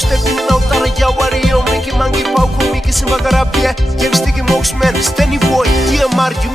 πιστεύει να ο ταραγιά ο αριό Μίκη μάγκη πάω κομίκη σε μαγαραπιέ Γεύστηκε μόξ μεν στένι βοή Τι αμάρκι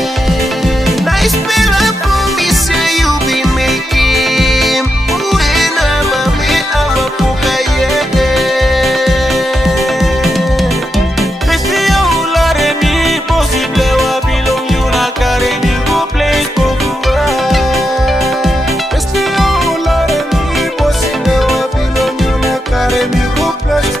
complex